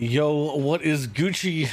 Yo, what is Gucci?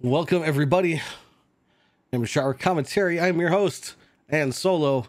Welcome, everybody. Amateur Hour Commentary. I'm your host and solo,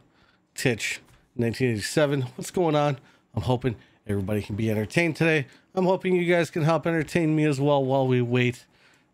Titch 1987. What's going on? I'm hoping everybody can be entertained today. I'm hoping you guys can help entertain me as well while we wait,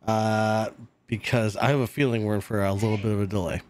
uh, because I have a feeling we're in for a little bit of a delay.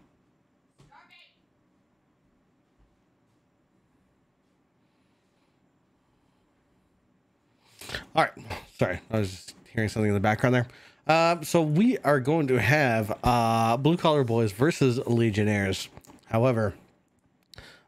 All right. Sorry. I was just hearing something in the background there. Um, so we are going to have uh, Blue Collar Boys versus Legionnaires. However,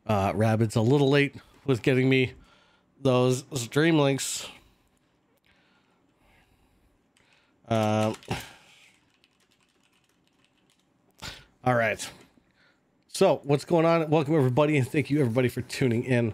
uh, Rabbit's a little late with getting me those stream links. Um, all right. So what's going on? Welcome everybody, and thank you everybody for tuning in.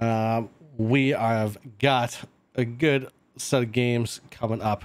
Um, we have got a good set of games coming up.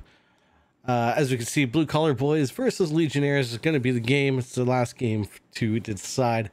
Uh, as you can see, Blue Collar Boys versus Legionnaires is going to be the game. It's the last game to decide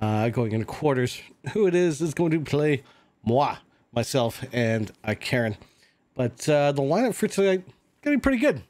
uh, going into quarters. Who it is is going to play moi, myself, and uh, Karen. But uh, the lineup for tonight going to be pretty good.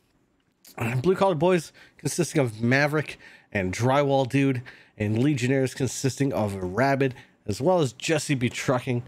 Blue Collar Boys consisting of Maverick and Drywall Dude, and Legionnaires consisting of Rabbit, as well as Jesse B. Trucking.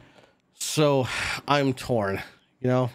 So I'm torn. You know,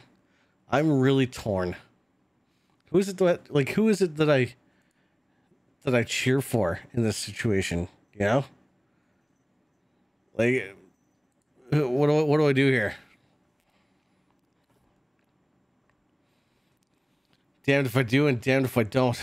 I'm really torn. Who is it that like who is it that I that I cheer for in this situation? You know, like what do I, what do I do here? Damned if I do and damned if I don't.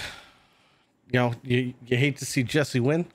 You know, you you hate to see Jesse win,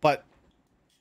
but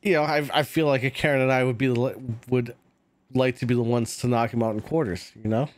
you know, I I feel like a Karen and I would be would like to be the ones to knock him out in quarters, you know?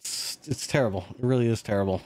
It's, it's terrible. It really is terrible.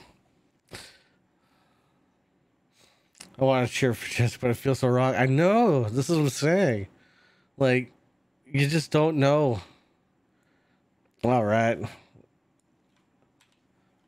I want to cheer for Jess, but I feel so wrong. I know. This is what I'm saying. Like, you just don't know. All right.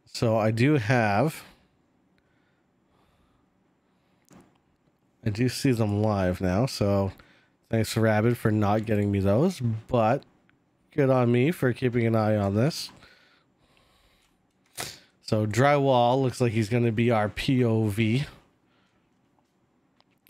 So I do have. I do see them live now, so Thanks, Rabbit, for not getting me those, but good on me for keeping an eye on this. So drywall looks like he's going to be our POV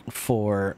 for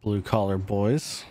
blue collar boys.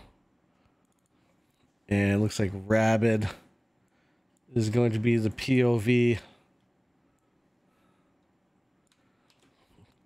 And looks like Rabbit is going to be the POV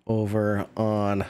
over on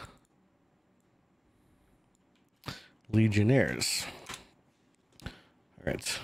Legionnaires. All right.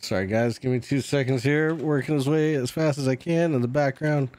Sorry, guys. Give me two seconds here. Working his way as fast as I can in the background.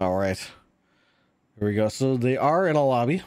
All right. Here we go. So they are in a lobby.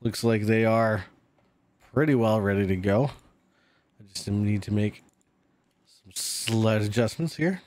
Looks like they are pretty well ready to go. I just need to make some slight adjustments here.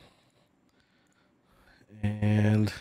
And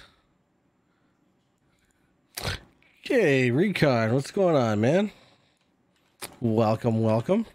okay, Recon, what's going on, man? Welcome, welcome.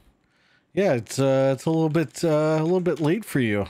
Yeah, it's uh, it's a little bit uh, a little bit late for you.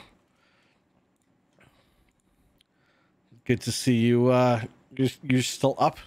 Good to see you. Uh, you're, you're still up.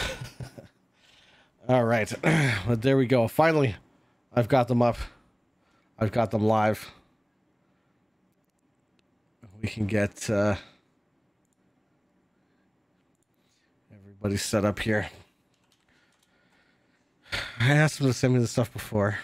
All right, but there we go. Finally, I've got them up. I've got them live. We can get. Uh, everybody's set up here. I asked him to send me the stuff before,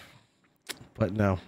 but no,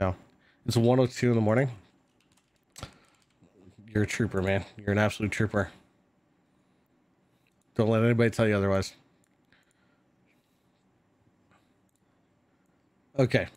no. It's 102 in the morning. You're a trooper, man. You're an absolute trooper. Don't let anybody tell you otherwise. Okay.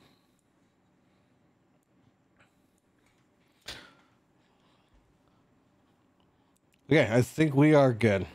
Okay, I think we are good.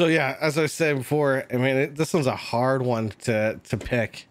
So yeah, as I said before, I mean it, this one's a hard one to to pick.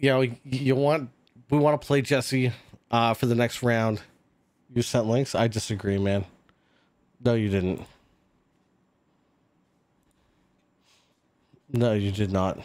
You know, you want we want to play Jesse uh, for the next round. You sent links. I disagree, man. No, you didn't. No, you did not.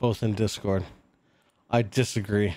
Both in Discord. I disagree.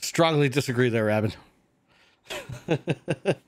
strongly disagree there, Rabbit.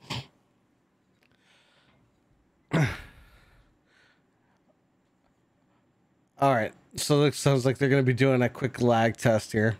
All right. So it sounds like they're going to be doing a quick lag test here.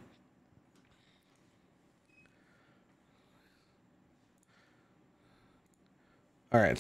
All right.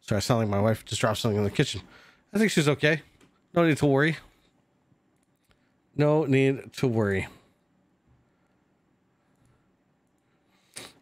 Sorry, I sound like my wife just dropped something in the kitchen. I think she's okay. No need to worry. No need to worry.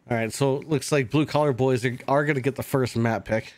All right, so it looks like blue collar boys are, going to get the first map pick.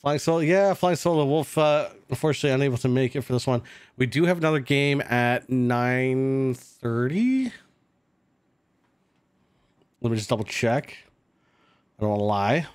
Flying Solo, yeah, Flying Solo Wolf. Uh, unfortunately, unable to make it for this one. We do have another game at nine thirty. Let me just double check. I don't want to lie.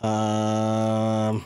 Um.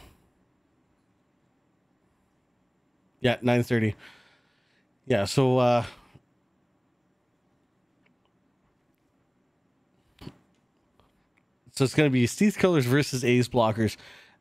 Yeah, nine thirty. Yeah, so uh, So it's going to be Steve Killers versus Ace Blockers.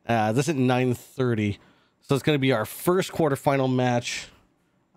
Uh, this at 9.30. So it's going to be our first quarterfinal match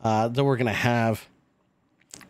uh, that we're going to have.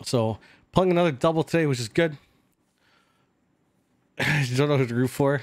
So pulling another double today, which is good. I don't know who to root for.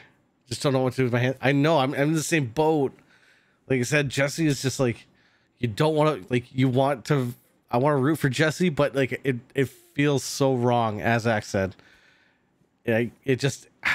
Just don't know what to do with my hand. I know I'm, I'm in the same boat. Like I said, Jesse is just like you don't want to like you want to. I want to root for Jesse, but like it it feels so wrong. As Zach said, yeah, it just.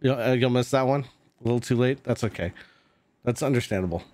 You'll, uh, you'll miss that one. A little too late. That's okay. That's understandable.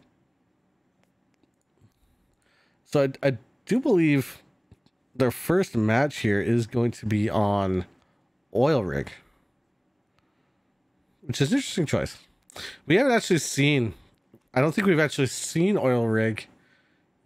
So I, I do believe their first match here is going to be on Oil Rig, which is an interesting choice. We haven't actually seen, I don't think we've actually seen Oil Rig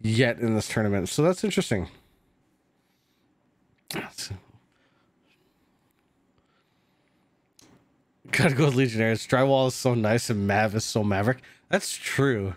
yet in this tournament. So that's interesting. Gotta go with Legionnaires. Drywall is so nice and Mav is so maverick. That's true.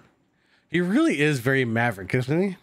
He really is very maverick, isn't he?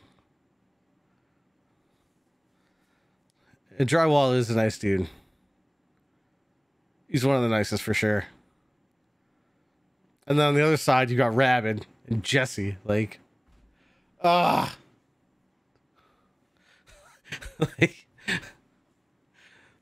And Drywall is a nice dude. He's one of the nicest for sure. And then on the other side, you got Rabbit and Jesse. Like, ah. like,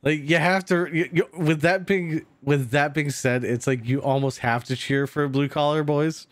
like you have to you, you, with that being with that being said it's like you almost have to cheer for blue collar boys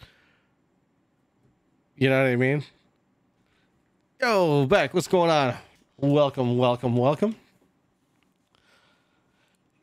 you know what i mean yo beck what's going on welcome welcome welcome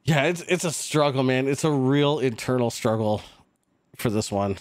yeah it's it's a struggle man it's a real internal struggle for this one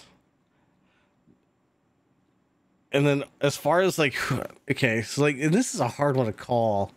and then as far as like okay so like this is a hard one to call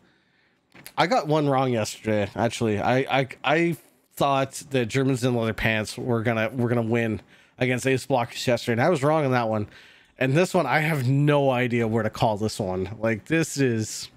I got one wrong yesterday. Actually, I I I thought that Germans in leather pants were gonna were gonna win against Ace Blockers yesterday, and I was wrong on that one. And this one, I have no idea where to call this one. Like this is.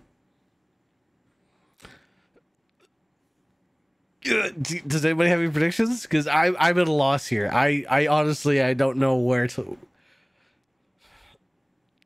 Does anybody have any predictions? Because I I'm at a loss here. I I honestly I don't know where to.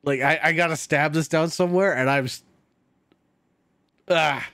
Like I I gotta stab this down somewhere, and I'm. Ah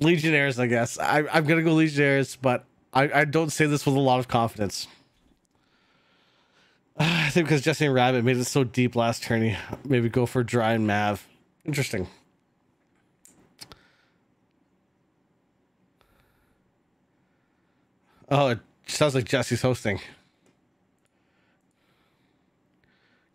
Legionnaires, I guess. I, I'm gonna go Legionnaires, but I, I don't say this with a lot of confidence. I think because Jesse and Rabbit made it so deep last turn, maybe go for Dry and Mav. Interesting. Oh, it sounds like Jesse's hosting.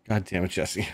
God damn it, Jesse.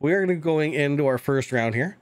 We are going to going into our first round here.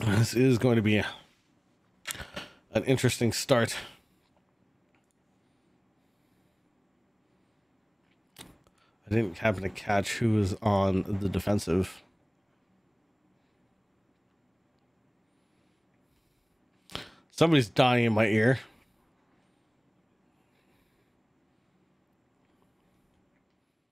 This is going to be an interesting start. I didn't happen to catch who was on the defensive. Somebody's dying in my ear.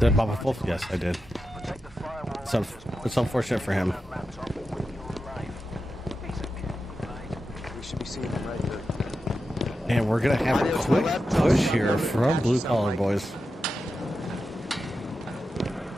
Did I pop a wolf? Yes, I did. It's, un it's unfortunate for him. And we're gonna have a quick push here from Blue Collar Boys.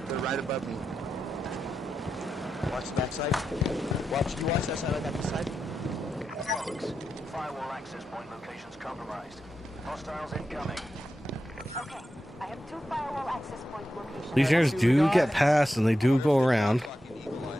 They're right above me. Watch the backside. Watch, you watch that side, I got this side. Firewall access point locations compromised. Hostiles incoming. Okay, I have two firewall access point locations. Legionnaires do get past and they do go around. Fucking eagle eye.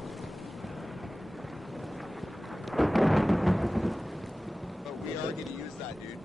But we are gonna use that, dude.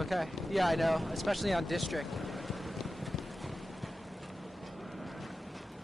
Okay. Yeah, I know. Especially on district.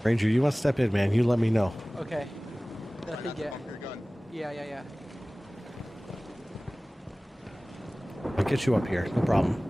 Ranger, you want to step in, man? You let me know. Okay. I Nothing got the yet. bunker gun. Yeah, yeah, yeah. I'll get you up here. No problem.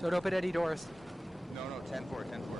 Don't open any doors. No, no, 10 4, 10 4.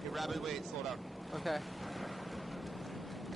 Okay, Rabbit, wait, slow down. Okay.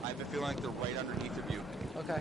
I have a feeling like they're right underneath of you. Okay.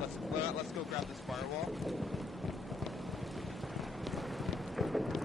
Let's let, let's go grab this firewall.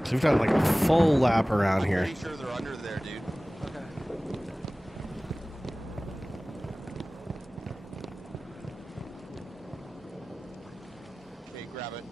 So we've done like a full lap around I'm here. sure they're under there, dude. Okay. Okay, grab it.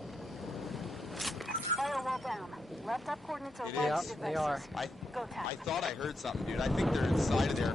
Firewall down. Left up coordinates are It right is. Devices. they are. I Go I thought I heard something, dude. I think they're inside of there.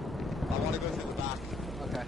I want to go through the back. Okay.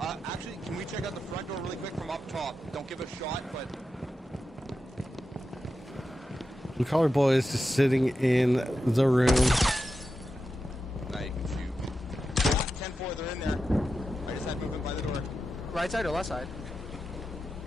Uh, actually, can we check out the front door really quick from up top? Don't give a shot, but Blue Collar is just sitting in the room. now you can shoot. Ah, 10 4, they're in there. I just had movement by the door. Right side or left side?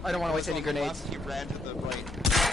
I don't want to waste any grenades. Left, he ran to the right.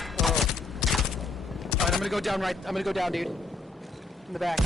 Oh. Alright, I'm gonna go down right. I'm gonna go down, dude. In the back.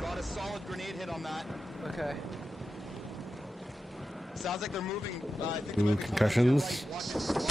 Got a solid grenade hit on that. Okay. Sounds like they're moving. Uh, I think they Ooh, might be coming to your concussions. right. Watch it. Watch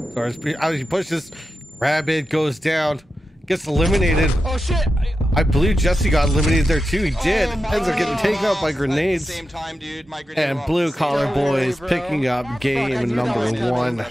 it. So as as he pushes, Rabbit goes down, gets eliminated. Oh shit! I, I believe Jesse got eliminated there too. He did. Oh Ends up getting taken out by grenades. same time, dude. My grenade And Blue at the same Collar time. Don't worry, Boys bro. picking up Fuck, game knew number one.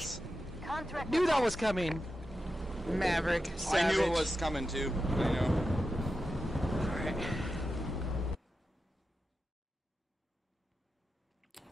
Contract. knew that was coming. Maverick. I knew it was coming too. I know. Alright.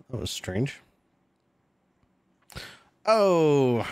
That was strange. Oh,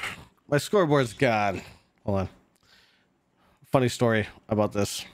my scoreboard's gone. Hold on. Funny story about this.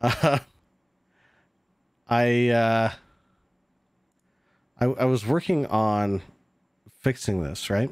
Uh, I, uh, I I was working on fixing this, right?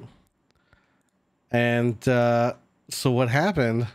And uh, so what happened?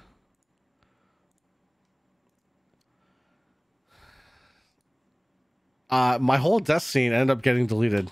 Uh, my whole death scene ended up getting deleted.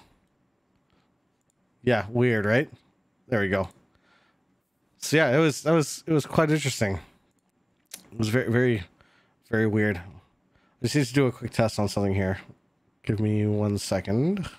Yeah, weird, right? There we go. So yeah, it was that was it was quite interesting. It was very very very weird. I just need to do a quick test on something here. Give me one second.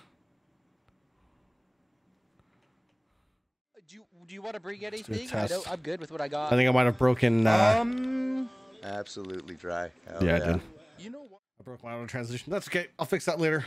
Do you, do you want to bring anything? I don't, I'm good with what I got. I think I might have broken. Uh, um. Absolutely dry. Hell yeah, I did. You know what? I broke my auto transition. That's okay. I'll fix that later.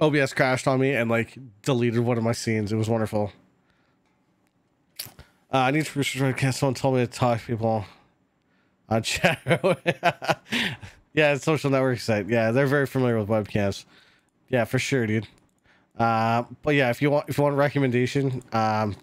OBS crashed on me and like deleted one of my scenes. It was wonderful. Uh, I need to restrict. Someone told me to talk to people on chat. yeah, it's social network site. Yeah, they're very familiar with webcams. Yeah, for sure, dude. Uh, but yeah, if you want, if you want a recommendation, um,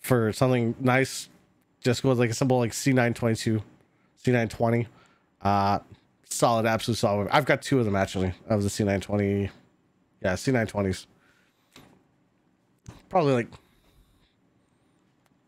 for something nice, just go with like a simple like C922, C920. Uh, solid, absolute solid. I've got two of them actually of the C920. Yeah, C920s. Probably like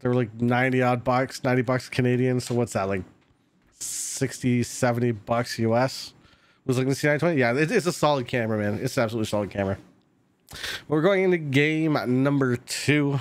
they were like 90 odd bucks, 90 bucks Canadian. So what's that like 60, 70 bucks US? Was like the C920. Yeah, it, it's a solid camera, man. It's an absolutely solid camera. We're going into game number two.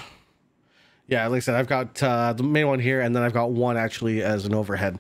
Yeah, like I said, I've got uh, the main one here, and then I've got one actually as an overhead.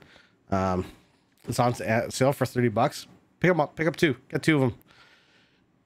Um, it's on sale for 30 bucks. Pick them up. Pick up two. Get two of them.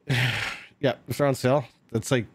yeah, if they're on sale, that's like,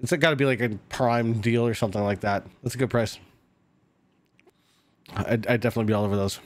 it's got to be like a prime deal or something like that. That's a good price. I'd, I'd definitely be all over those.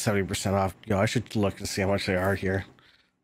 70% off. Yo, I should look and see how much they are here.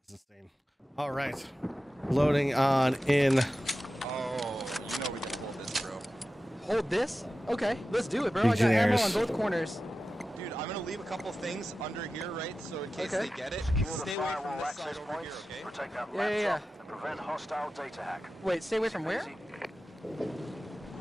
It's insane. All right. Loading on in. Oh, you know we can hold this, bro. Hold this? Okay, let's do it, bro. I got ammo on both corners. Dude, I'm gonna leave a couple things under here, right? So in case Okay. they get it, stay away from firewall this access side over here, okay? protect that Yeah, yeah, laptop, and prevent hostile data hack. Wait, stay away from where? Easy.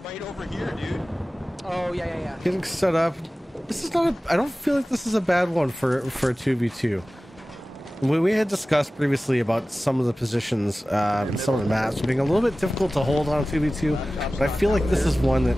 Right over here, dude. Oh, yeah, yeah, yeah. Getting set up. This is not. A, I don't feel like this is a bad one for for a two v two. We, we had discussed previously about some of the positions uh, and some of the maps being a little bit difficult to hold on two v two, but I feel like this is one that.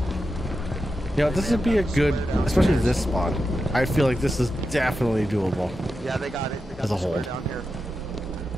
You know, this would be a good, especially this spawn. I feel like this is definitely doable. Yeah, they got it. They got As a the whole. down here.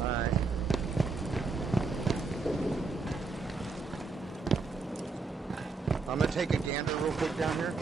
Alright. I'm gonna take a gander real quick down here.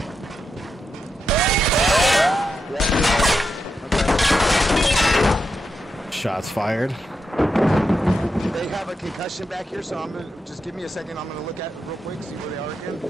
Shots fired. They have a concussion back here, so I'm gonna just give me a second. I'm gonna look at it real quick, see where they are again.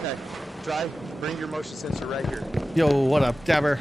Okay. Try. Bring your motion sensor right here. Yo, what up, Dabber?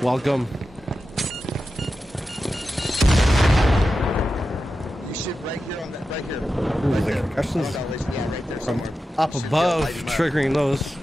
Welcome. You should right here on that. Right here. Ooh, right the there. concussions yeah, right there from up above, light 'em up. triggering those.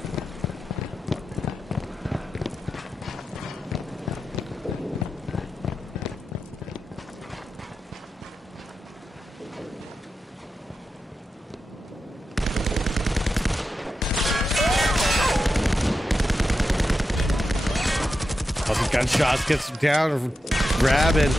Oh, the gunshots gets down, grabbing.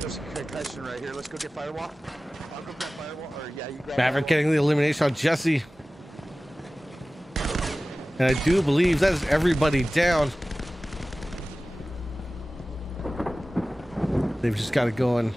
There's a concussion right here. Let's go get firewall. I'll go grab firewall. Or yeah, you grab Maverick getting the elimination on Jesse. And I do believe that is everybody down. They've just got to go and.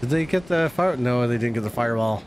Did they get the fire? No, they didn't get the firewall.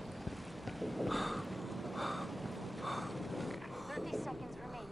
30 seconds remaining.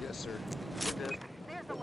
Yes, sir. You're good. There's the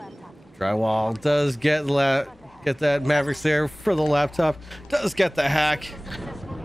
Drywall does get la- get that Mavericks there for the laptop. Does get the hack,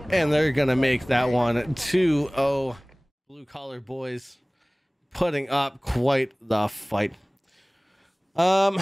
and they're gonna make that one 2-0. Blue collar boys putting up quite the fight. Um.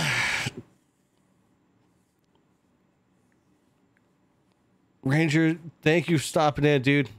Ranger, thank you for stopping in, dude.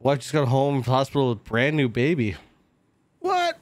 Wife just got home from hospital with brand new baby. What?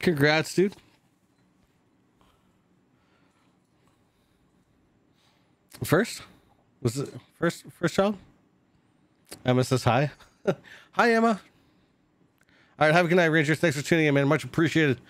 Congrats, dude. First? Was it first first child? Emma says hi. hi Emma. All right, have a good night, Rangers. Thanks for tuning in, man. Much appreciated.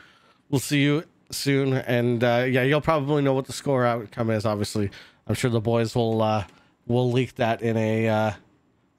We'll see you soon. And uh, yeah, you'll probably know what the score outcome is. Obviously, I'm sure the boys will uh, will leak that in a. Uh,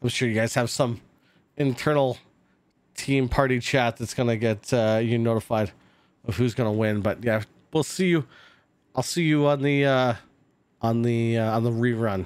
I'm sure you guys have some internal team party chat that's gonna get uh, you notified of who's gonna win. But yeah, we'll see you. I'll see you on the uh, on the uh, on the rerun.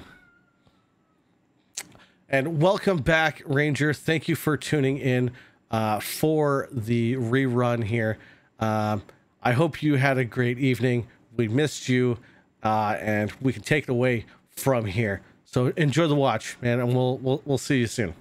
And welcome back, Ranger. Thank you for tuning in uh, for the rerun here. Um, I hope you had a great evening. We missed you, uh, and we can take it away from here. So enjoy the watch, man, and we'll we'll we'll see you soon.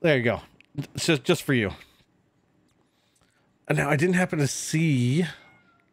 There you go. Just just for you. And now I didn't happen to see.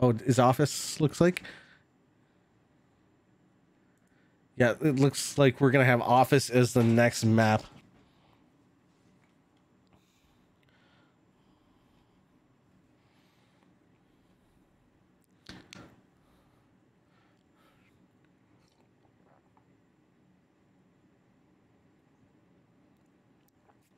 Oh, his office looks like. Yeah, it looks like we're gonna have office as the next map.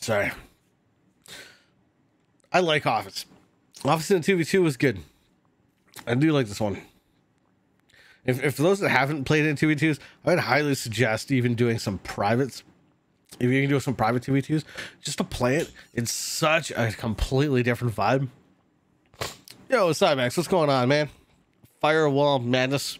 Sorry. I like Office. Office in 2v2 was good. I do like this one. If, if those that haven't played in 2v2s, I would highly suggest even doing some privates. If you can do some private 2v2s, just to play it, it's such a completely different vibe. Yo, what's up, Max? What's going on, man? Firewall madness.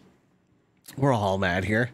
We're all mad here.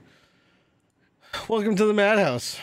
Welcome to the madhouse.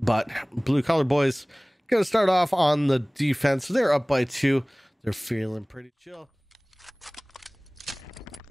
But blue collar boys gonna start off on the defense. They're up by two. They're feeling pretty chill.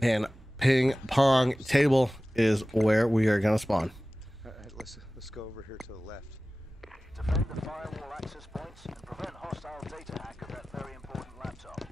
And ping pong table is where we are gonna spawn. All right, let's let's go over here to the left. Defend the firewall access points and prevent hostile data hack of that very important laptop.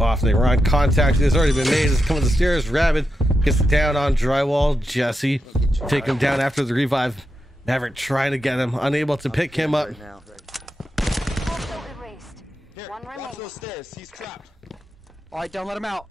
Off they run. Contact has already been made. It's coming the stairs. Rabbit gets down on drywall. Jesse take him down after the revive. Maverick trying to get him, unable to pick him up. Right now. Hostile erased. Here, One watch remaining. those stairs. He's trapped. Alright, don't let him out.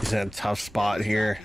He's in a tough spot here,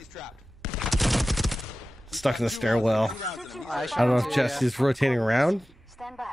stuck in the stairwell. Two rounds in him. I, I don't know if Jesse's rotating around. Stand by.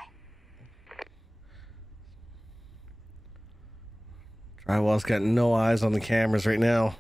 Drywall's got no eyes on the cameras right now.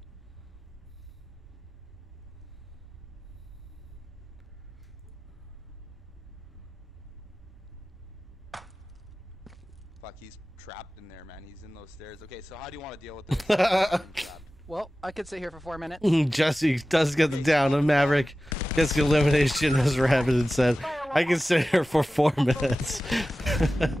Fuck, he's trapped in there, man. He's in those stairs. Okay, so how do you want to deal with this? Well, I could sit here for four minutes. Jesse does get the down on Maverick. Gets the elimination, as Rabbit had said. I can sit here for four minutes. Grab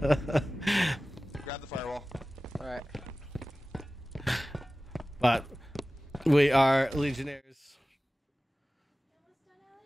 the firewall. Alright. But we are Legionnaires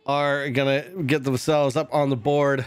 are gonna get themselves up on the board.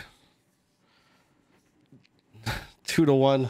Two to one.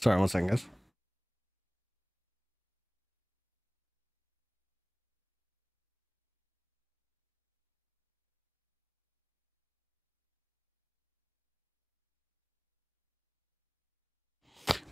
Sorry, one second, guys.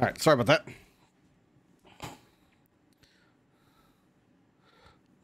All right, sorry about that.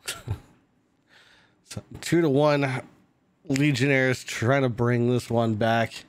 so two to one, Legionnaires trying to bring this one back.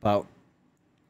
But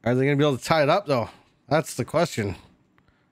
are they going to be able to tie it up though? That's the question.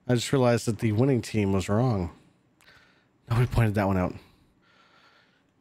I just realized that the winning team was wrong. Nobody pointed that one out.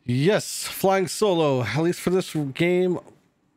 Yes, flying solo. At least for this game,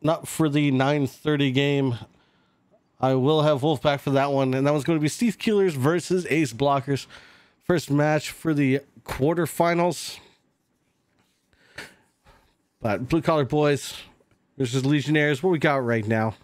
not for the 9:30 game. I will have Wolf back for that one, and that one's going to be Steve Keelers versus Ace Blockers. First match for the quarterfinals. But Blue Collar Boys versus Legionnaires. What we got right now?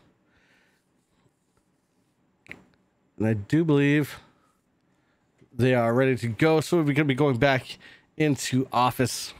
And I do believe they are ready to go. So we're going to be going back into office.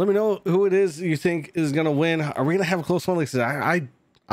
Let me know who it is you think is gonna win. Are we gonna have a close one? Like I said, I, I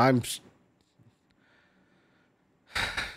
I'm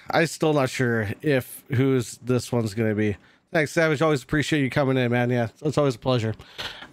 I still not sure if who's this one's gonna be. Thanks, Savage. Always appreciate you coming in, man. Yeah, it's always a pleasure.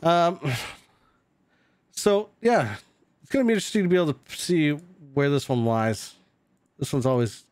Um, so yeah, it's gonna be interesting to be able to see where this one lies. This one's always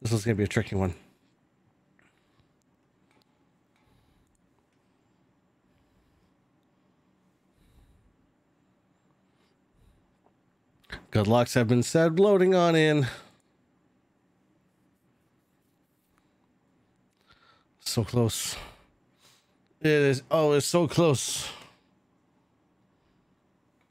this one's gonna be a tricky one. Good lucks have been said. Loading on in. So close. It is. Oh, it's so close.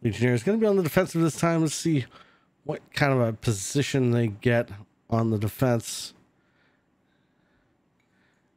Legionnaire is going to be on the defensive this time. Let's see what kind of a position they get on the defense.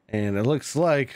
And it looks like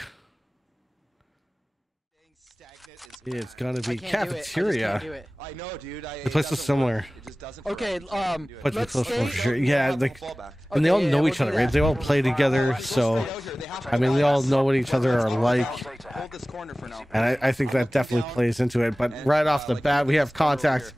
it's going to I be can't do it. I just cafeteria. do it. I know, dude. I, The place was similar. It just doesn't. for Okay, us. um, Much let's close stay. for sure. Yeah, like, Fallback. and they all know we'll each other, right? They all play together, so I mean, they all know what each other are like, Hold this corner for now. and I, I think that definitely plays into it. But right off the bat, we have contact.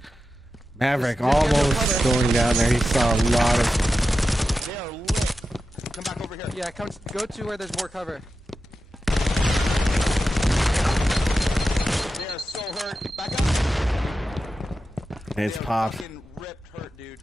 Maverick almost going down there. He saw a lot of. They. Come back over here. Yeah, come go to where there's more cover. They are so hurt. Back up. And it's They popped. ripped hurt, dude.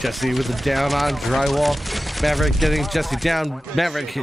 Jesse with the down on drywall. Maverick getting Jesse down. Maverick,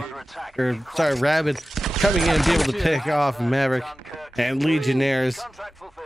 or sorry, Rabbit coming in, be able to pick off Maverick, and Legionnaires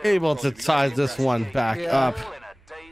able to tie this one back Yeah. up.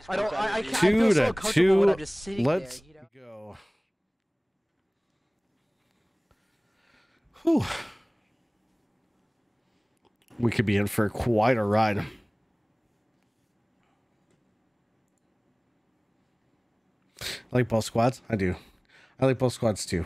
I don't. I, I, can't- I Two feel so to two. I'm just sitting Let's there, you know? go. Whew. We could be in for quite a ride. I like both squads. I do. I like both squads too.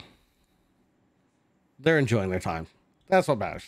They're enjoying their time. That's what matters.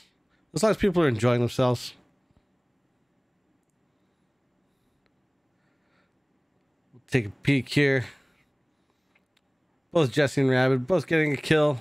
As long as people are enjoying themselves. Take a peek here. Both Jesse and Rabbit both getting a kill.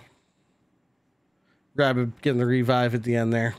Rabbit getting the revive at the end there.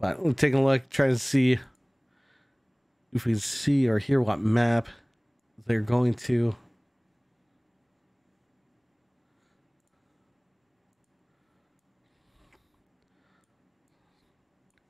But we're taking a look, trying to see if we can see or hear what map they're going to.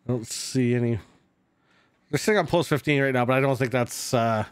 I don't see any. They're sitting on post 15 right now, but I don't think that's. Uh,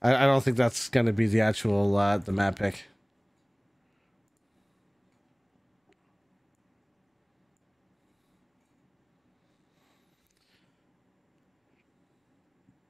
I, I don't think that's going to be the actual uh, the map pick.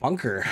Bunker.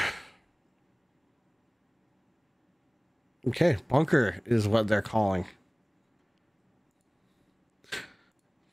Okay, bunker is what they're calling.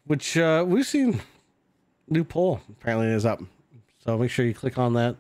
Which uh, we've seen new poll apparently is up. So make sure you click on that.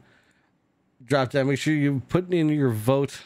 Drop down. Make sure you put in your vote.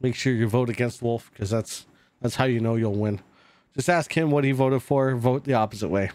Make sure you vote against Wolf because that's that's how you know you'll win. Just ask him what he voted for. Vote the opposite way.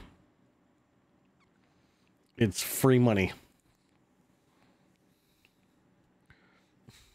It's free money.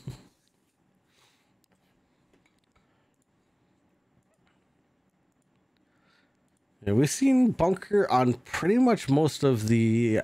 Yeah, we've seen Bunker on pretty much most of the,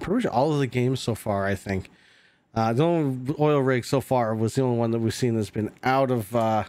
pretty much all of the games so far. I think uh, the only oil rig so far was the only one that we've seen that's been out of. Uh,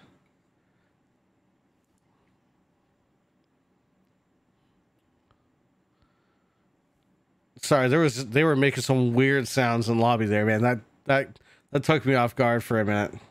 Sorry, there was they were making some weird sounds in lobby there, man. That that that took me off guard for a minute.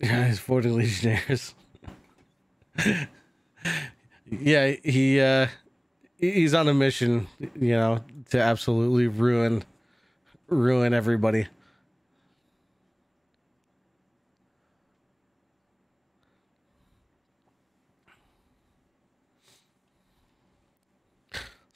Yeah, he's voting Legionnaires. yeah, he uh he's on a mission, you know, to absolutely ruin ruin everybody.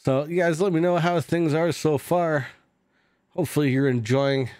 So, you guys let me know how things are so far. Hopefully you're enjoying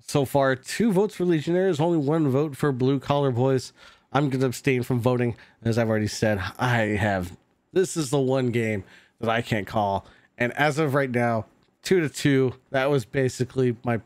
so far, two votes for Legionnaires, only one vote for Blue Collar Boys. I'm going to abstain from voting. As I've already said, I have. This is the one game that I can't call. And as of right now, two to two, that was basically my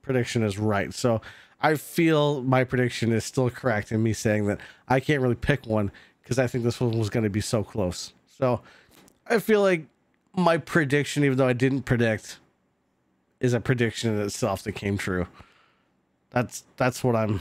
prediction is right. So I feel my prediction is still correct in me saying that I can't really pick one because I think this one was going to be so close. So I feel like my prediction, even though I didn't predict, is a prediction in itself that came true. That's that's what I'm.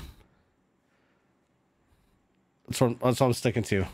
That's what, that's what I'm sticking to.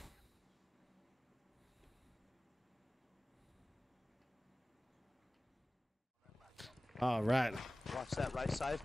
All right. Watch that right side.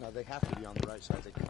No, they have to be on the right side. They can.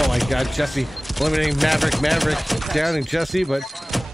Oh my God, Jesse eliminating Maverick. Maverick downing Jesse, but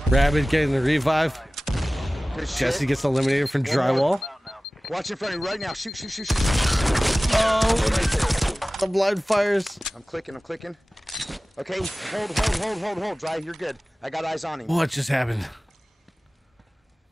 Rabbit getting the revive. Good shit. Jesse gets eliminated from drywall. Watch in front of you right now. Shoot, shoot, shoot, shoot. Oh, the blind fires. I'm clicking, I'm clicking. Okay, hold, hold, hold, hold, hold. Dry, you're good. I got eyes on him. What just happened?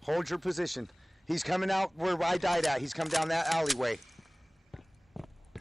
Hold your position. He's coming out where I died at. He's come down that alleyway.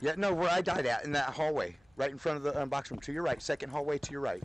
Yeah, no, where I died at in that hallway, right in front of the unbox room. To your right, second hallway to your right.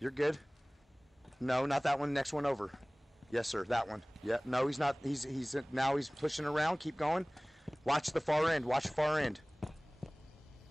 You're good. No, not that one. Next one over. Yes, sir. That one. Yeah. No, he's not. He's he's now he's pushing around. Keep going. Watch the far end. Watch the far end.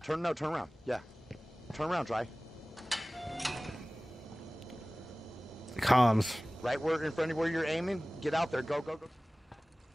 Turn no. Turn around. Yeah. Turn around. Dry. Comms. Right where in front of where you're aiming. Get out there. Go go go.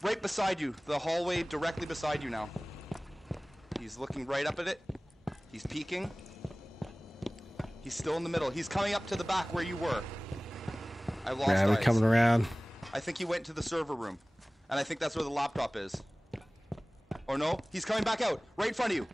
Right beside you. The hallway directly beside you now. He's looking right up at it. He's peeking. He's still in the middle. He's coming up to the back where you were. I lost Rabbit eyes. coming around. I think he went to the server room. And I think that's where the laptop is. Or no? He's coming back out. Right in front of you.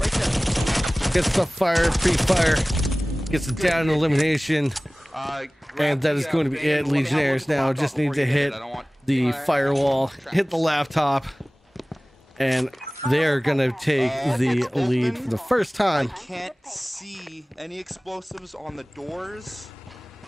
Right there. Gets the fire, pre-fire. Gets it down in elimination. Uh, And that the, is uh, going to be it. and look- have a Legionnaires the now just need to hit I don't want- the firewall, hit the laptop, and they're going to take Uh, the lead for the first I time. can't see any explosives on the doors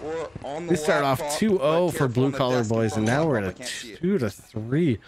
or on the We started off laptop, 2 0 for blue collar boys, and now we're at a I can't see it. 2 to 3.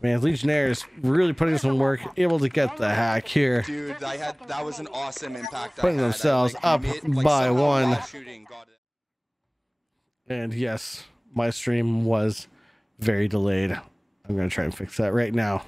Man, Legionnaires really putting some work, able to get the hack here. Dude, I had that was an awesome impact. I Putting. I, themselves like, up mid- like, by one. while shooting, got it. And yes, my stream was very delayed. I'm going to try and fix that right now.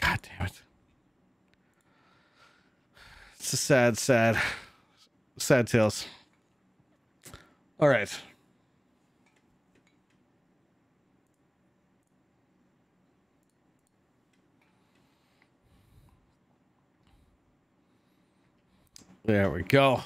God damn it. It's a sad, sad, sad tales. All right. There we go.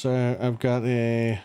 So I've got a.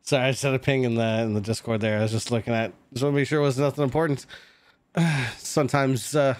Sorry, I just had a ping in the in the Discord there. I was just looking at. Just want to make sure it was nothing important. Sometimes, uh,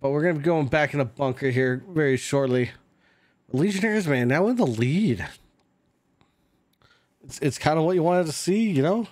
but we're gonna be going back in a bunker here very shortly. Legionnaires, man, now in the lead. It's it's kind of what you wanted to see, you know.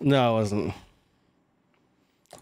No, it wasn't.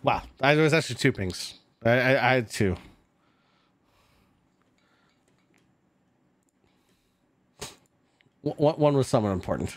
Wow, I, was actually two pings. I, I, I had two. One, was somewhat important.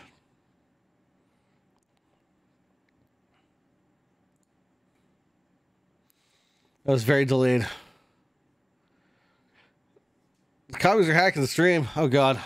That was very delayed. The commies are hacking the stream. Oh god.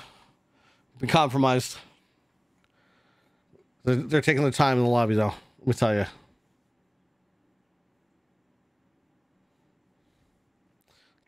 Been compromised. They're, they're taking their time in the lobby though. Let me tell you.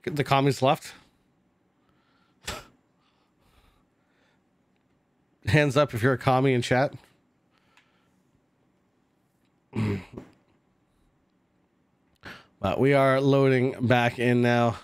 The commies left. Hands up if you're a commie in chat. but we are loading back in now.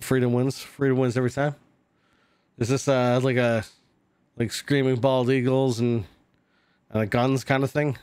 Freedom wins. Freedom wins every time. Is this uh like a like screaming bald eagles and uh, guns kind of thing?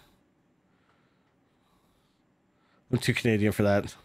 I'm too Canadian for that.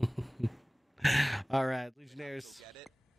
All right, Legionnaires?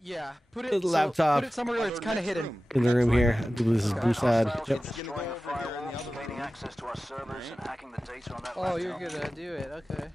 Yeah, put it. The so- laptop. put it somewhere where it's kind of hidden. room. in the room here. I believe this is blue side. Yep. Destroying the over here in the firewall, other gaining room. access to our servers and hacking the data on that Oh, you're gonna do it. Okay.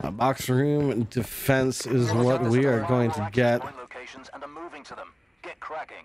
A box room defense is what we are going to get. locations and are moving to them. Get cracking.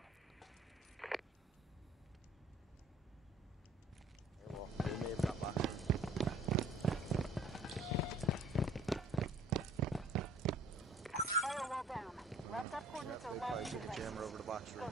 Box room.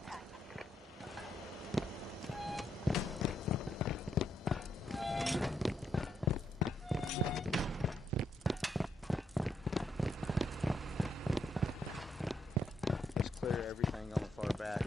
Let's clear everything on the far back.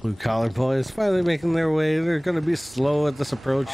Blue collar boys finally making their way. They're going to be slow at this approach.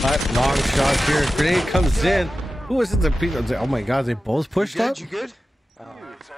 But long shot here. Grenade comes in. Who is it? The people? Oh my god, they both pushed You up. You good? Details.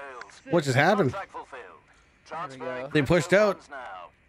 What just happened? They pushed out.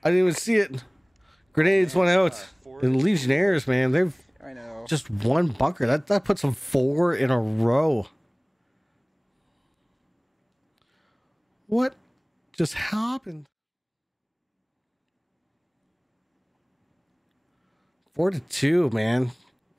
I didn't even see it. Grenades went out. And Legionnaires, man, they've I know. just one bunker. That that puts them four in a row. What just happened? Four to two, man.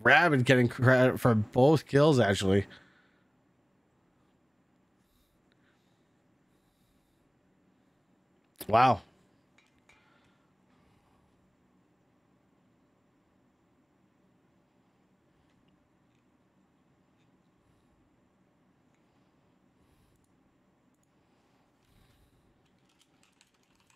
Rabbit getting credit for both kills, actually. Wow.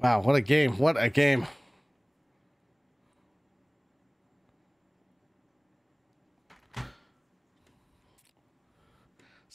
Wow, what a game. What a game.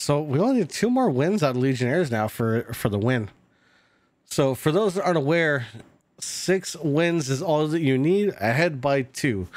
So we only need two more wins out of Legionnaires now for for the win. So for those that aren't aware, six wins is all that you need ahead by two.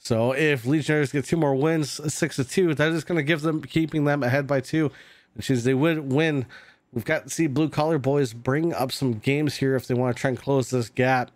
So if Legionnaires get two more wins, six to two, that is going to give them keeping them ahead by two, which is they would win. We've got to see blue collar boys bring up some games here if they want to try and close this gap.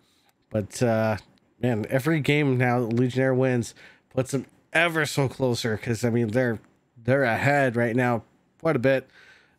But uh, man, every game now that Legionnaire wins puts them ever so closer because I mean they're they're ahead right now quite a bit.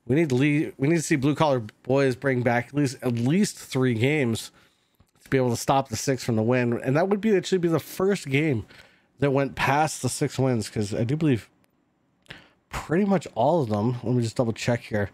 We need to lead, we need to see blue collar boys bring back at least at least three games to be able to stop the six from the win, and that would be it should be the first game that went past the six wins because I do believe pretty much all of them. Let me just double check here.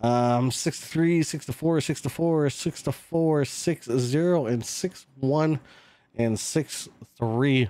Um, six to three, six to four, six to four, six to four, six zero, and six one, and six three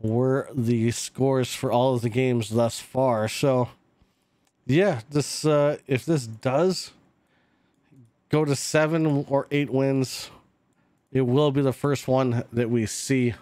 were the scores for all of the games thus far. So, yeah, this uh, if this does go to seven or eight wins, it will be the first one that we see.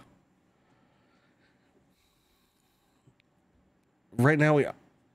Right now, we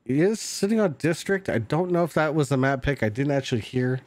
is sitting on district. I don't know if that was the map pick. I didn't actually hear.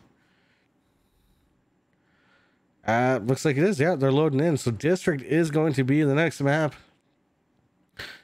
Uh, looks like it is. Yeah, they're loading in. So district is going to be the next map.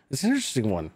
It's an interesting one.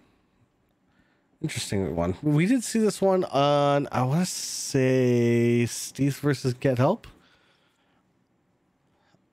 Interesting one. We did see this one on, I want to say, Steve versus Get Help.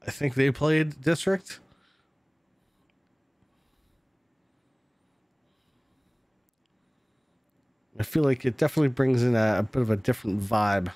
I think they played District. I feel like it definitely brings in a, a bit of a different vibe.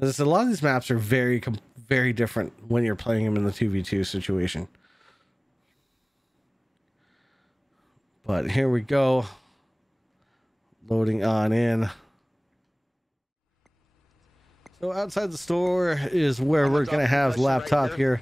As a lot of these maps are very, very different when you're playing them in the 2v2 situation. But here we go. Loading on in. So outside the store is where I'm we're gonna have question right laptop here.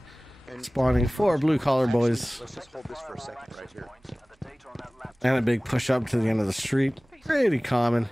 spawning four blue collar boys, Let's just hold this for a second right here. And the data on that laptop. and a big push up to the end of the street. Pretty common.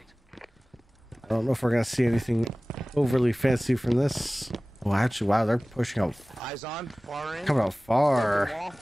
I don't know if we're gonna see anything overly fancy from this. Oh, actually, wow, they're pushing out, Eyes on, far in. coming out far.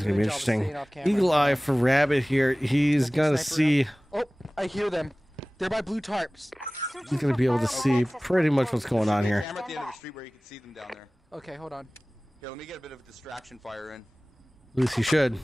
It's gonna be Good job of staying interesting. Eagle eye for Rabbit here. He's Second gonna sniper see. Oh, I hear them. They're by blue tarps. He's gonna be able to see pretty much what's going on here. Camera at the end of the street where you can see them down there. Okay, hold on. Here, let me get a bit of a distraction fire in. At least he should.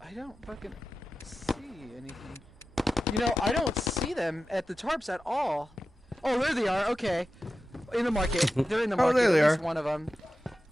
I don't fucking see anything. You know, I don't see them at the tarps at all. Oh, there they are. Okay, in the market. They're in the oh, market. Oh, there they At are. One of them.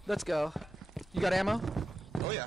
Let's go. You got ammo? Oh yeah.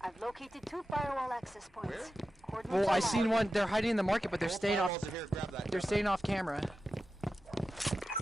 I've located two firewall access points. Coordinates Well, I seen one. They're hiding in the market, but they're Both staying off. here. Grab that. They're staying off camera.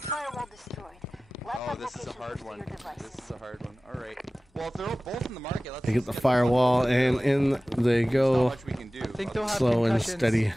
Firewall destroyed. Oh, this is a hard one. This is a hard one. All right. Well, if they're both in the market, let's They get the them firewall, and in they There's not go, much we can do. I think they'll have slow and steady.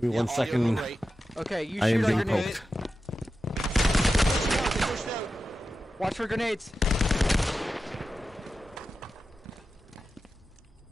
Do this. Give me Yeah, one audio second. right. Okay, you I am shoot on being grenades. poked. Pushed out, they pushed out. Watch for grenades.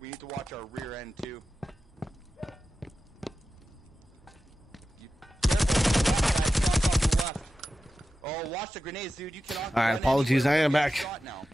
We need to watch our rear end too. You, careful, shots off to the left. Oh, watch the grenades, dude. You cannot. All right, apologies, I am back. getting shot now.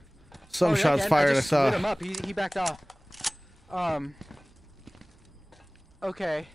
Some Oh, shots Ken, fired. I I just lit him saw. up. He, he backed off. Um. Okay.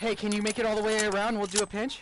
Hey, can you make it all the way around? We'll do a pinch.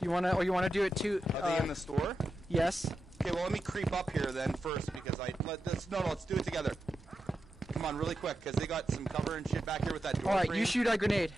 You wanna, or you wanna do it too? Are uh, they in the store? Yes. Okay, well let me creep up here then first because I let this. No, no, let's do it together. Come on, really quick, because they got some cover and shit back here with that door. All right, frame. you shoot a grenade.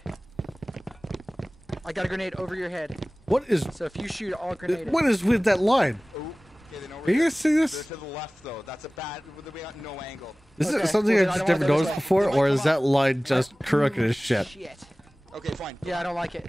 I got a grenade over your head. What is So if you shoot, I'll grenade it. what is with that line? Oh, okay, Are you guys seeing They're this? to the left though. That's a bad. We got no angle. Is Okay, it something well, I then just never noticed way. before, or is that line just crooked as shit? Shit. Okay, fine. Yeah, I don't like it.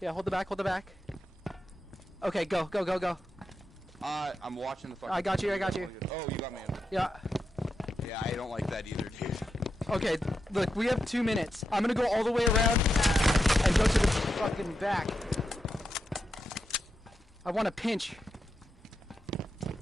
Yeah, hold the back, hold the back. Okay, go, go, go, go. Uh, I'm watching the fucking. I got you, I got you. Oh, you got me. Yeah. Yeah, I don't like that either, dude. Okay, look, we have two minutes. I'm gonna go all the way around and go to the fucking back. I want to pinch.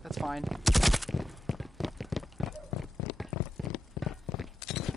That's fine.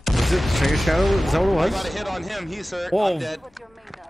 was it? Trigger Shadow? Is that what I it got a was? hit on him. He's hurt. Whoa. I'm dead. What you're made of.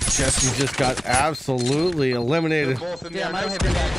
Jesse just got absolutely eliminated. Yeah, there. I don't Nice have grenade.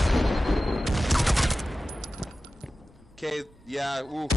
Okay, yeah, ooh.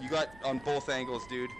You got on both angles, dude.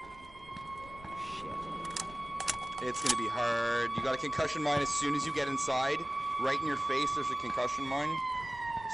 It's gonna be hard. You got a concussion mine as soon as you get inside. Right in your face, there's a concussion mine.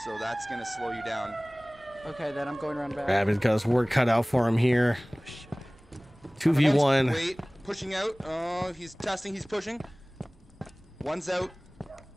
So that's gonna slow you down. Okay, then I'm going around back. Rabbit got his work cut out for him here. 2v1. Wait, pushing out. Oh, he's testing, he's pushing. One's out.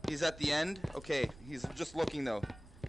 He's at the end. Okay, he's just looking though.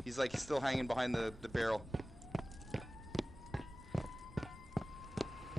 He's like he's still hanging behind the, the barrel.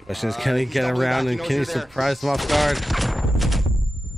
Question is, can he get around and can he surprise him off guard?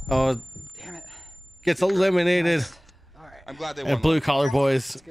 Oh, Damn it. gets eliminated. All right. I'm glad they won. And blue collar boys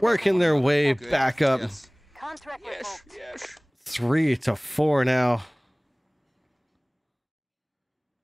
working their way back up. Yes. Contract Yes, revoked. yes. Three to four now.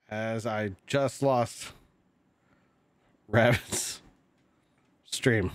As I just lost Rabbit's stream.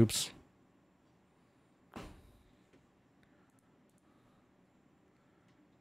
Oops.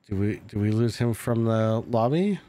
Do we do we lose him from the lobby?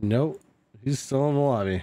Nope. He's still in the lobby.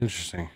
Interesting.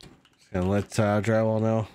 Just gonna let uh, drywall know.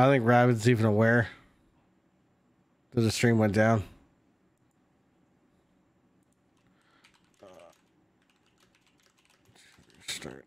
I think Rabbit's even aware that the stream went down. Start.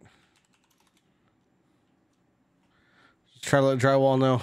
Just try to let drywall know.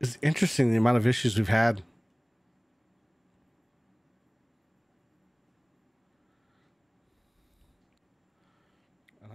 It's interesting the amount of issues we've had.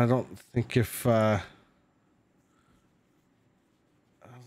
I don't think if uh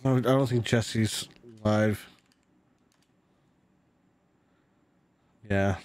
I don't, think Jesse's live. Yeah.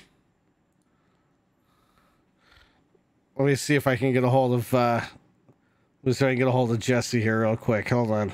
Let me see if I can get a hold of uh let me see if I can get a hold of Jesse here real quick. Hold on.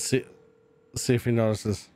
Let's see let's see if he notices.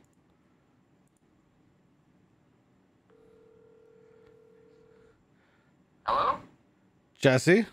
Hello? Jesse,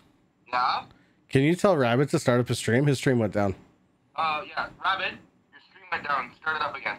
Yeah? can you tell Rabbit to start up his stream? His stream went down. Uh, yeah. Rabbit, your stream went down. Start it up again.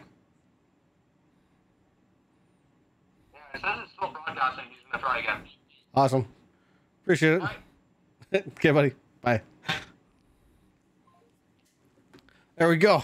Yeah, it says it's still broadcasting. He's gonna try again. Awesome. Appreciate it. okay, buddy. Bye. There we go.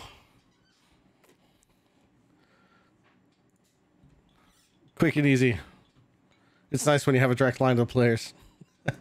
Quick and easy. It's nice when you have a direct line to the players.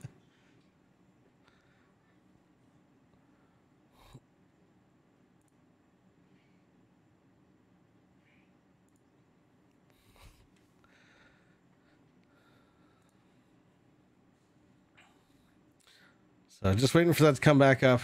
So just waiting for that to come back up.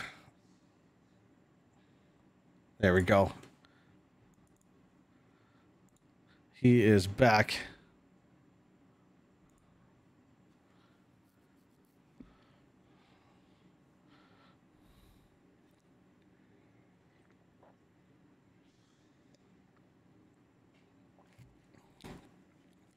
There we go. He is back.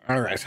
All right.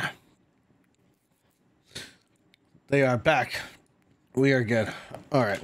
They are back. We are good. All right.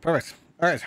Perfect. All right.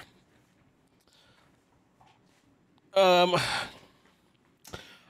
Um,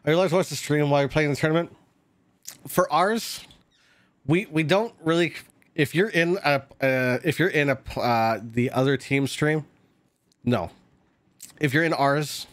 are you allowed to watch the stream while you're playing the tournament? For ours, we we don't really. If you're in a uh, if you're in a uh, the other team stream, no, if you're in ours,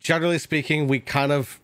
generally speaking, we kind of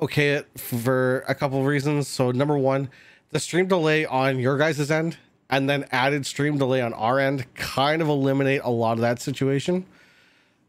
okay it for a couple of reasons. So number one, the stream delay on your guys' end and then added stream delay on our end kind of eliminate a lot of that situation.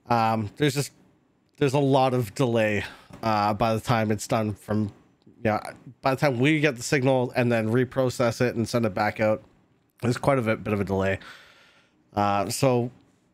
Um, there's just there's a lot of delay uh, by the time it's done from yeah by the time we get the signal and then reprocess it and send it back out there's quite a bit, bit of a delay. Uh, so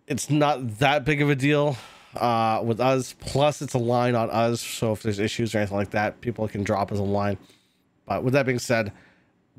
it's not that big of a deal uh, with us. Plus it's a line on us so if there's issues or anything like that people can drop us a line. But with that being said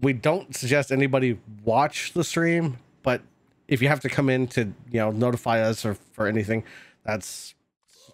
we don't suggest anybody watch the stream but if you have to come in to you know notify us or for anything that's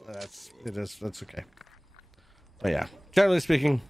that's it is that's okay. But yeah generally speaking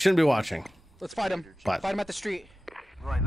shouldn't be watching Let's fight him. But- Fight him at the street.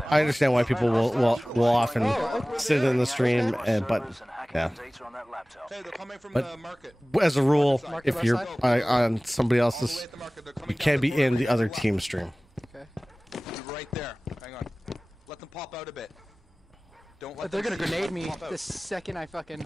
I understand why people will will, will often Oh, okay. sit in the stream and but Servers and hacking yeah. the data on that laptop. Okay, they're coming from But- as a rule if you're uh, on somebody All the way else's at the market. They're coming you can't be in the other team stream Okay. Right there. Hang on. Let them pop out a bit. Don't let But they're gonna grenade me the second I fucking.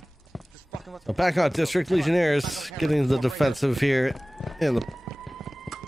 Just fucking let them back on district legionnaires getting the defensive here in the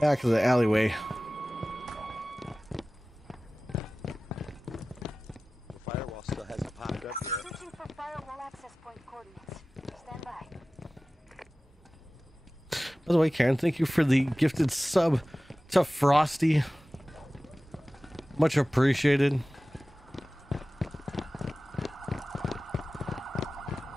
back of the alleyway firewall still hasn't popped up yet. Searching for firewall access point coordinates. Stand by. by the way karen thank you for the gifted sub to frosty much appreciated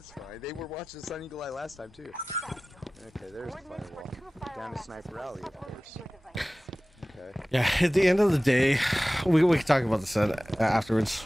That's that's fine. They were watching Sun Eagle Eye last time too. Okay, there's the firewall. Down to Sniper Alley, of course. to your device. Okay. Yeah, at the end of the day, we, we can talk about this uh, afterwards.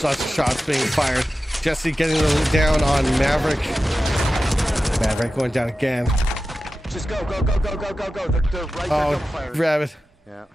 Such shots being fired. Jesse getting down on Maverick. Maverick going down again. Just go, go, go, go, go, go, go. They're, they're right there, double Oh, firing. Rabbit. Yeah.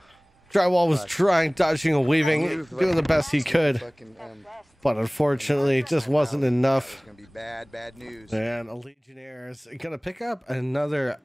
Drywall was trying, dodging and weaving, doing the best he could, um, but unfortunately, it just wasn't enough. bad, bad news. And a Legionnaires gonna pick up another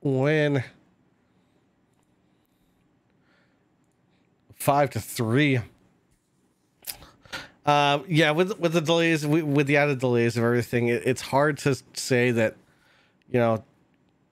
win. Five to three. Um, yeah, with with the delays, we, with the added delays of everything, it, it's hard to say that, you know,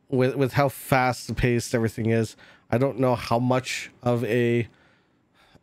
with with how fast paced everything is. I don't know how much of a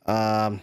um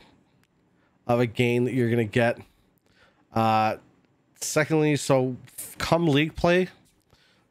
of a gain that you're gonna get. Uh, secondly, so come league play,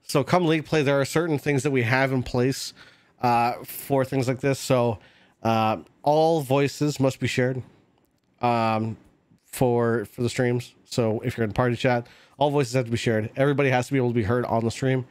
so come league play, there are certain things that we have in place uh, for things like this. So uh, all voices must be shared um, for for the streams. So if you're in party chat, all voices have to be shared. Everybody has to be able to be heard on the stream.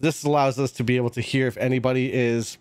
This allows us to be able to hear if anybody is,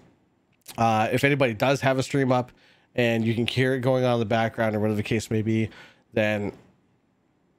uh, if anybody does have a stream up, and you can hear it going on in the background or whatever the case may be. Then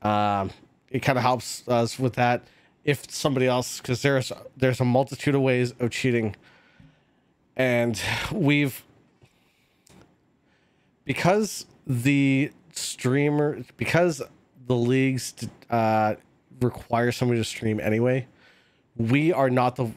um, it kind of helps us with that. If somebody else, because there's there's a multitude of ways of cheating, and we've because the streamer because the leagues uh, require somebody to stream anyway. We are not the.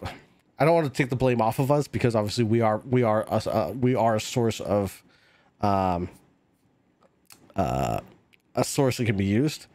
I don't want to take the blame off of us because obviously we are we are a, uh, we are a source of um uh a source that can be used.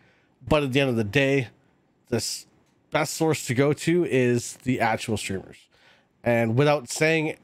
But at the end of the day, this best source to go to is the actual streamers. And without saying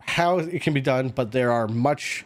how it can be done, but there are much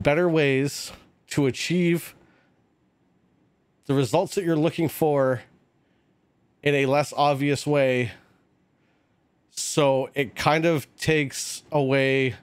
better ways to achieve the results that you're looking for in a less obvious way. So it kind of takes away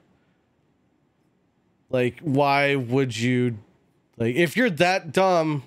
like why would you like if you're that dumb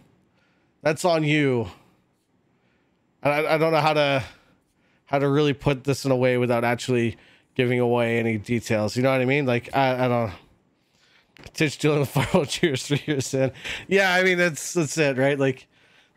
that's on you. And I, I don't know how to how to really put this in a way without actually giving away any details. You know what i mean? Like i, I don't Titch dealing with firewall cheers three years in yeah i mean that's that's it right? Like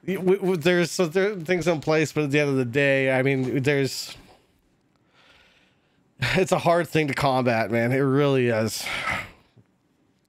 we, we, there's so there things in place but at the end of the day i mean there's it's a hard thing to combat man it really is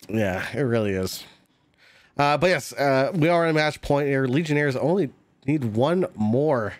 yeah it really is uh, but yes, uh, we are in a match point here. Legionnaires only need one more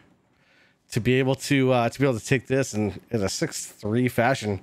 to be able to uh, to be able to take this in in a six three fashion.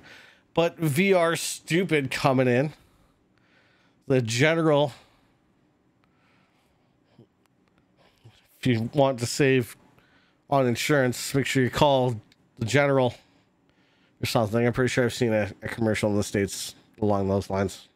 But VR stupid coming in. The general. If you want to save on insurance, make sure you call the general or something. I'm pretty sure I've seen a, a commercial in the states along those lines.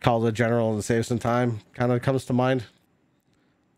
Call the general and save some time. Kind of comes to mind.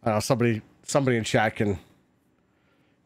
I know somebody somebody in chat can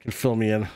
can fill me in,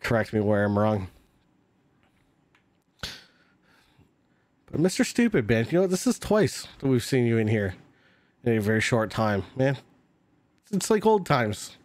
correct me where I'm wrong. But Mr. Stupid, man, you know this is twice that we've seen you in here in a very short time, man. It's like old times.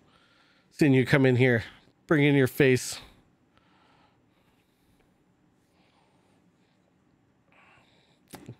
Seeing you come in here, bring in your face.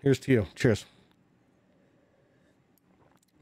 Here's to you. Cheers.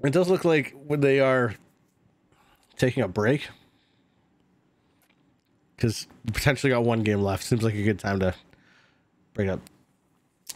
It does look like when they are taking a break, because potentially got one game left. Seems like a good time to bring up.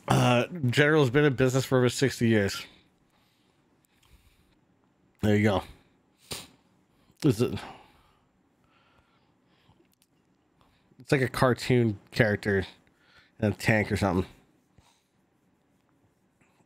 Uh, General's been in business for over 60 years. There you go. Is it? It's like a cartoon character in a tank or something.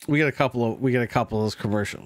We get a couple of we get a couple of those commercial.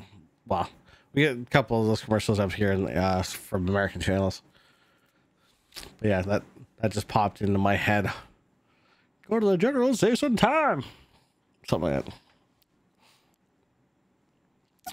Wow, we get a couple of those commercials up here in, uh, from American channels. But yeah, that that just popped into my head. Go to the general, save some time. Something like that.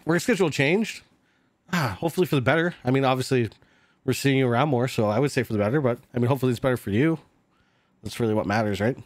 Work schedule changed. Ah, hopefully for the better. I mean, obviously, we're seeing you around more, so I would say for the better. But I mean, hopefully it's better for you. That's really what matters, right?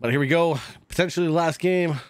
But here we go. Potentially the last game.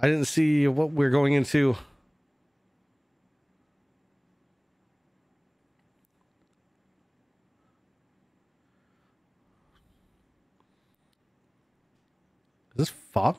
I didn't see what we're going into. Is this fog?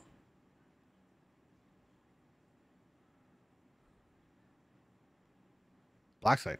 Black site.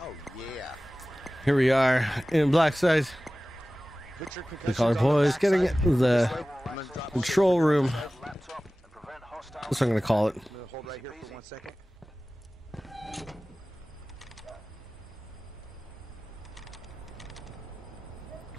Oh yeah. Here we are in black site. The the boys getting the control room. That's what I'm gonna call it.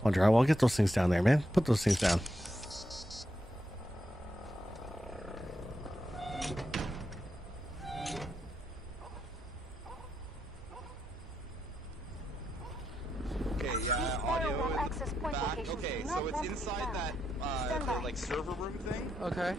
On, drywall, get those things down there, man. Put those things down. Okay, yeah, Firewall audio in the access point back. locations Okay, do so not it's want to be inside found. that uh, Stand the, by. like server room thing, Okay.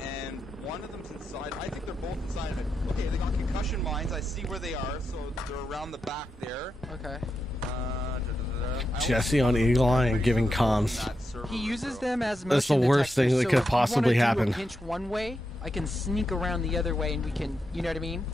and one of them's inside. I think they're both inside of it. Okay, they got concussion mines. I see where they are, so they're around the back there. Okay. Uh, da, da, da, da. Jesse on Eagle Eye and giving they're both in comms. that server He uses them as That's the motion worst thing that so could if we possibly wanna do a happen. pinch one way, I can sneak around the other way, and we can. You know what I mean?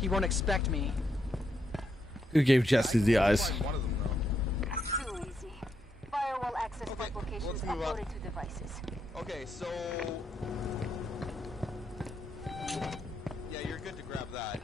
He won't expect me. Who gave Jesse the eyes? find one of them though. Too easy. Firewall access point Okay, let's move up. uploaded to devices. Okay, so yeah, you're good to grab that.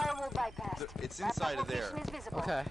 Firewall bypassed. Th- it's inside of there. location is visible. Okay.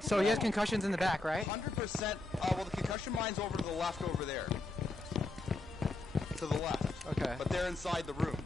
So he has concussions in the back, right? Hundred percent. Uh, well, the concussion mine's over to the left, over there. To the left. Okay. But they're inside the room.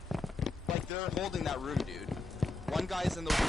Like they're holding that room, dude. One guy's in the. Room.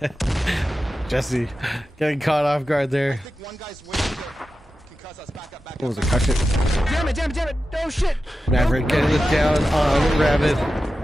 Jesse getting caught off guard I there. What was it? up. Cushion? Damn it! Damn it! Damn it! No shit! Maverick getting it down on Rabbit.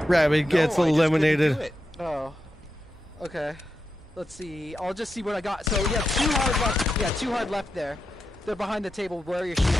Rabbit No, gets eliminated. Oh. Okay. Let's see. I'll just see what I got. So we have two hard left. Yeah, two hard left there. They're behind the table where are you're shooting.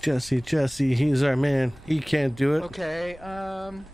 Jesse, Jesse, he's our man. He can't do it. Okay. Um.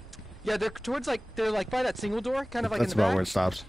Yeah, they're towards like they're like by that single door, kind of like That's in the about back. where it stops.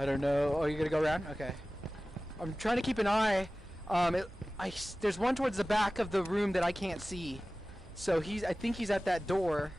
I don't know. Oh, you're gonna go around? Okay. I'm trying to keep an eye. Um, it, I there's one towards the back of the room that I can't see. So he's. I think he's at that door.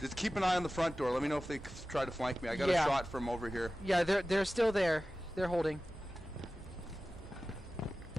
Just keep an eye on the front door. Let me know if they try to flank me. I got Yeah. a shot from over here. Yeah, they're they're still there. They're holding.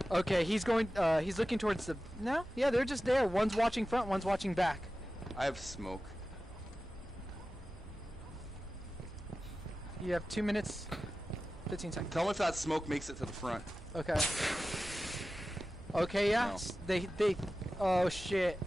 Okay, he's going. Uh, he's looking towards the. No, yeah, they're just there. One's watching front, one's watching back. I have smoke. You have two minutes, fifteen seconds. Tell me if that smoke makes it to the front. Okay. Okay, yeah. No. They they. Oh shit.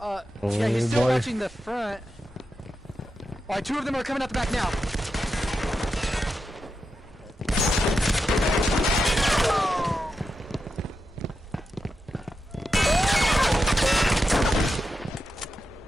Uh, yeah, Oh, he's still boy. watching the front. Alright, two of them are coming out the back now.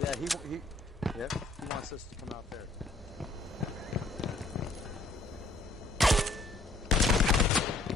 Yeah, he he. Yeah, he wants us to come out there.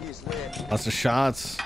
He's Lots shots.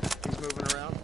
He's moving around.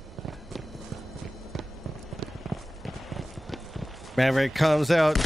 Maverick comes out.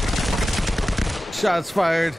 Shots fired.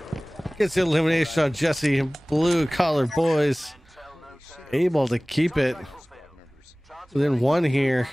Gets the elimination on Jesse. Blue collar boys able to keep it within one here.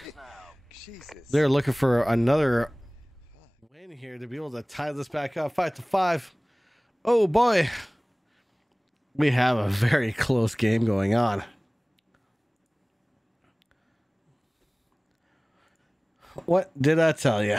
They're looking for another win here to be able to tie this back up five to five. Oh boy, we have a very close game going on. What did I tell you?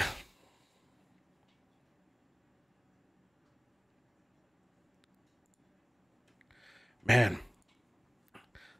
Man.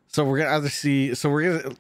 So we're gonna either see. So we're gonna,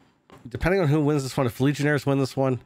depending on who wins this one, if Legionnaires win this one,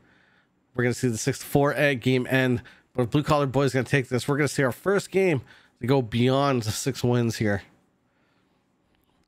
we're gonna see the six four at game end. But if Blue Collar Boys gonna take this, we're gonna see our first game to go beyond the six wins here.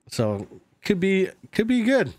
So could be could be good.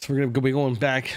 So we're gonna be going back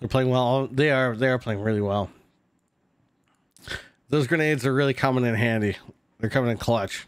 They're playing well. They are. They are playing really well. Those grenades are really coming in handy. They're coming in clutch.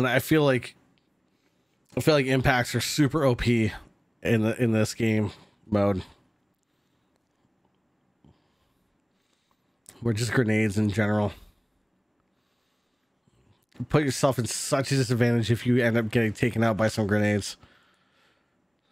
And I feel like I feel like impacts are super OP in the in this game mode. Or just grenades in general. Put yourself in such a disadvantage if you end up getting taken out by some grenades.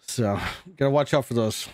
So, gotta watch out for those.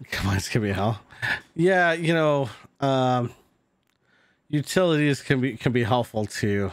Come on, it's gonna be hell. Yeah, you know, um, utilities can be can be helpful too.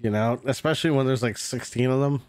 You know, especially when there's like 16 of them,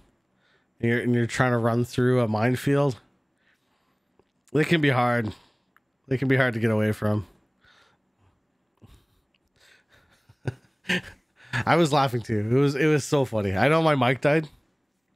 and you're, and you're trying to run through a minefield. They can be hard. They can be hard to get away from. I was laughing too. It was it was so funny. I know my mic died.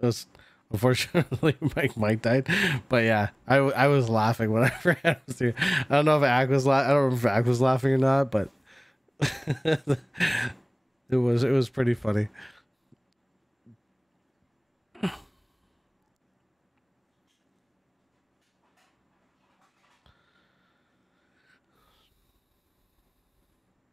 It was unfortunately Mike mic died, but yeah, I, I was laughing whenever I was here. I don't know if Ack was la- I don't know if Ack was laughing or not, but it was it was pretty funny.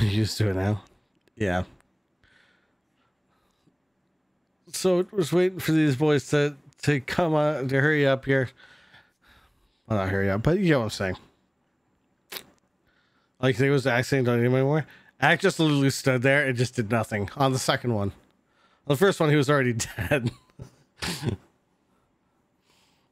used to it now. Yeah. So it was waiting for these boys to to come on to hurry up here. Well, not hurry up, but you know what I'm saying. Like they was acting don't need anymore. Ack just literally stood there and just did nothing on the second one. On the first one, he was already dead.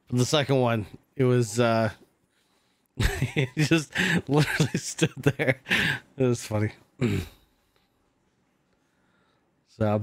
the second one, it was uh he just literally stood there. It was funny. so,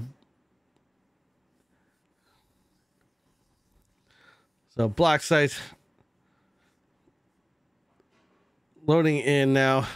so black site loading in now.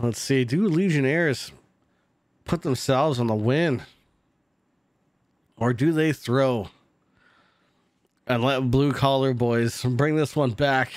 Let's see. Do Legionnaires put themselves on the win? Or do they throw and let blue collar boys bring this one back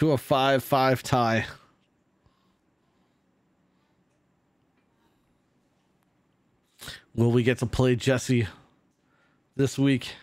to a 5 5 tie? Will we get to play Jesse this week?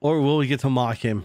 Or will we get to mock him?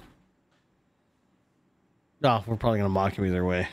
No, we're probably gonna mock him either way.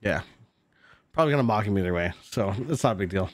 Yeah. Probably gonna mock him either way, so it's not a big deal.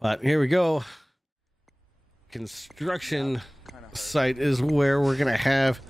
But here we go. Construction site is where we're gonna have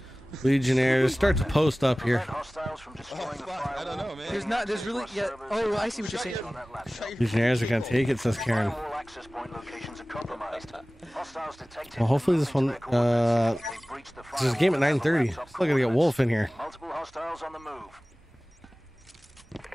Legionnaires start to post up here. Prevent hostiles from destroying the fuck, I don't firewall. know. There's not. There's really. Yeah. Oh, I see what you're saying. On that laptop. Legionnaires are gonna take it, says Karen. Firewall access point locations are compromised. Hostiles detected. Well, hopefully this one, uh, They've breached the There's a game at firewall 9:30. laptop Still gonna get. Wolf in here. Multiple hostiles on the move.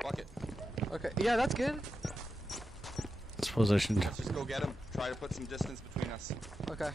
Fuck it. Okay. Yeah, that's good. It's positioned. Let's just go get him. Try to put some distance between us. Okay.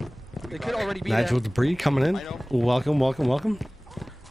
We They could it. already be Nigel there. Debris coming in. I know. Welcome, welcome, welcome.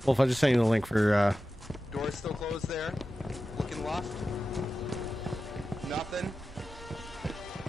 Wolf, I just sent you the link for uh Door's still closed there. Looking left. Nothing.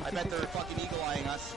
I bet they're fucking eagle eyeing us.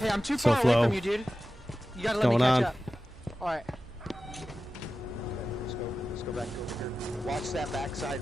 Hey, I'm too So far away from you, dude. You gotta let Going me catch on? up. All right. Let's go. Let's go back over here. Watch that backside.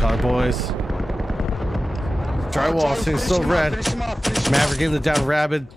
Collar boys. Drywall Finish still red. Finish him off. Finish him Maverick getting it down rabid.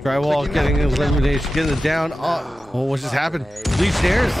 Drywall getting elimination, getting it down. Oh, oh what just happened? Legionnaires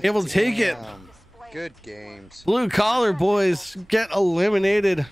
able to take it. Good games. Blue collar boys get eliminated.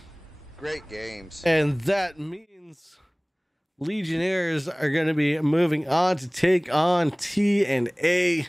Great games. And that means Legionnaires are going to be moving on to take on T and A.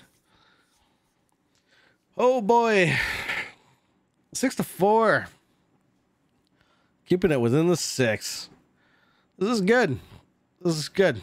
Oh boy. 6 to 4. Keeping it within the 6. This is good. This is good.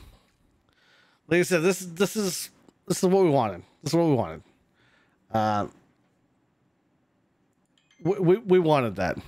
Like I said, this is this is this is what we wanted. This is what we wanted. Uh, we, we, we wanted that.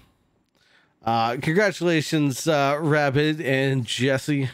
Uh, congratulations, uh, and Jesse.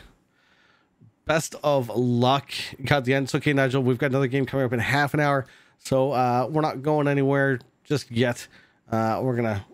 Best of luck. Got the end. It's okay, Nigel. We've got another game coming up in half an hour, so uh, we're not going anywhere just yet. Uh, we're gonna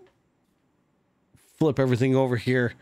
flip everything over here.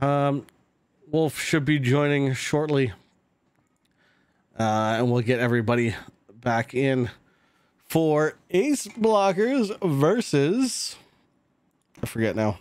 Um, Wolf should be joining shortly, uh, and we'll get everybody back in for Ace Blockers versus. I forget now.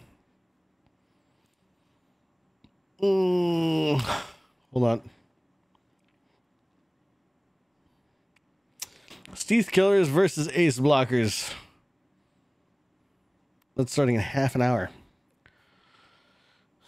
Mm, hold on. Steve Killers versus Ace Blockers. That's starting in half an hour.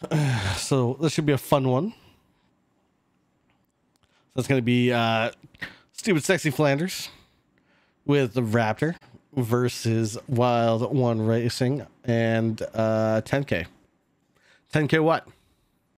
So this should be a fun one. That's going to be uh, Stupid Sexy Flanders with the Raptor versus Wild One Racing and uh, 10K. 10K what?